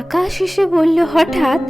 আকাশ এসে বলল, হঠাৎ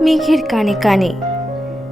মেঘের কানে কানে।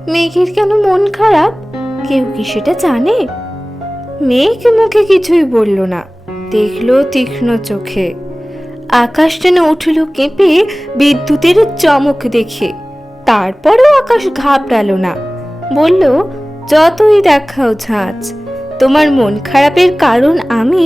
মেঘের কেন মন খারাপ? কেউ কি সেটা জানে? মেঘ মুখে কিছুই বলল না, দেখল তীক্ষ্ণ চোখে। আকাশ যেন উঠল কেঁপে বিদ্যুতের চমক দেখে। তারপরেও আকাশ ঘাবড়ালো না। বলল, যতই দেখাও ঝাঁচ তোমার মন খারাপের কারণ আমি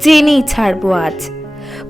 জেনেই ছাড়বো আজ।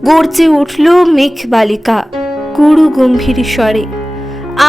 গর্জে উঠল মেঘ বালিকা গুরু গম্ভীর স্বরে,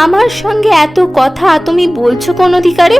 আমার সঙ্গে এত কথা তুমি বলছো কোন অধিকারে?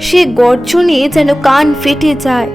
সে গর্জনে যেন কান ফেটে যায়।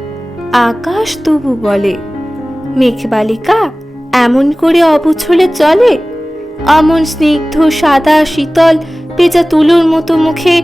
আকাশ তবু বলে মেঘ বালিকা এমন করে অবছলে চলে? অমন স্নিগ্ধ, সাদা, শীতল পেঁচা তুলোর মতো মুখে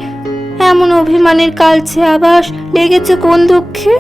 এমন অভিমানের কালছে আবাস লেগেছে কোন দুঃখে?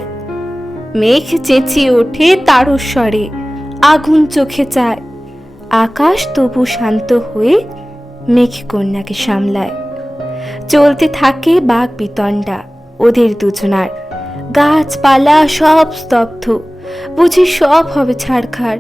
মেঘ চেঁচিয়ে ওঠে তারস্বরে, আগুন চোখে চায়। আকাশ তবু শান্ত হয়ে মেঘ কন্যাকে সামলায়। চলতে থাকে বাঘ বিতণ্ডা, ওদের দুজনার। গাছপালা সব স্তব্ধ, বুঝি সব হবে ছাড়খাড়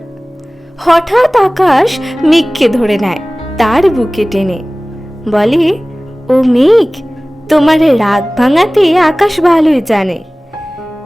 হঠাৎ আকাশ মেঘকে ধরে নেয়, তার বুকে টেনে। বলে, ও মেঘ, তোমার রাগ ভাঙাতে আকাশ ভালোই জানে।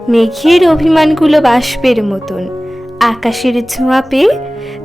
মেঘের অভিমানগুলো বাষ্পের মতন আকাশের ছোঁয়া পেয়ে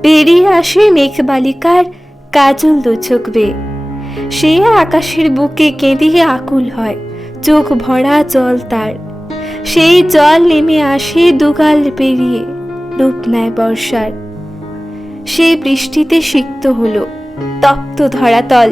বেরিয়ে আসে মেঘবালিকার কাজল দুচোখ বেয়ে সে আকাশের বুকে কেঁদে আকুল হয়, চোখ ভরা জল তার। সেই জল নেমে আসে দুগাল পেরিয়ে, রূপ নেয় বর্ষার। সেই বৃষ্টিতে সিক্ত হলো, তপ্ত ধরাতল।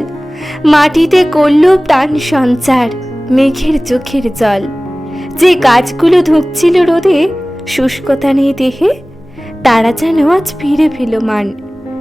মাটিতে করল প্রাণ সঞ্চার, মেঘের চোখের জল। যে গাছগুলো ধুঁকছিল রোদে, শুষ্কতা নেই দেহে তারা যেন আজ ফিরে মান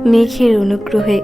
মেঘের অনুগ্রহে।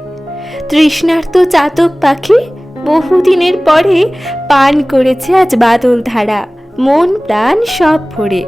তৃষ্ণার্ত চাতক পাখি বহুদিনের পরে পান করেছে আজ বাদল ধারা, মন প্রাণ সব ভরে।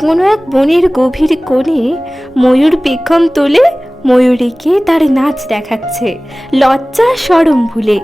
কোনো এক বনের গভীর কোণে ময়ূর পেখম তোলে, ময়ূরীকে তার নাচ দেখাচ্ছে, লজ্জা সরম ভুলে।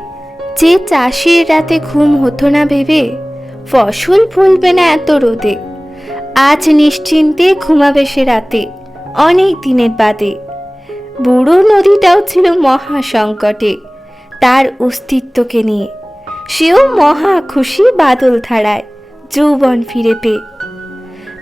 যে চাষির রাতে ঘুম হতো না ভেবে, ফসল ফলবে না এত রোদে। আজ নিশ্চিন্তে ঘুমাবে সে রাতে। অনেক দিনের বাদে। বুড়ো নদীটাও ছিল মহা সংকটে তার অস্তিত্বকে নিয়ে। সেও মহা খুশি বাদল ধারায় যৌবন ফিরে পেয়ে।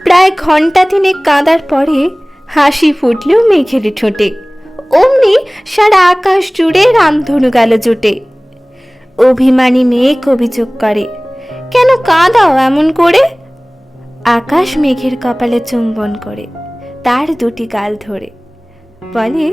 প্রায় ঘণ্টা তিনেক কাঁদার পরে হাসি ফুটলেও মেঘের ঠোঁটে। অমনি সারা আকাশ জুড়ে রামধনু গেল জোটে। অভিমানী মেঘ অভিযোগ করে, কেন কাঁদাও এমন করে? আকাশ মেঘের কপালে চুম্বন করে। তার দুটি গাল ধরে। বলে,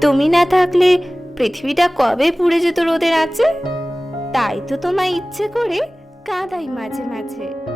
তুমি না থাকলে পৃথিবীটা কবে পুড়ে যেত রোদের আছে তাই তো তোমায় ইচ্ছে করে কাঁদাই মাঝে মাঝে।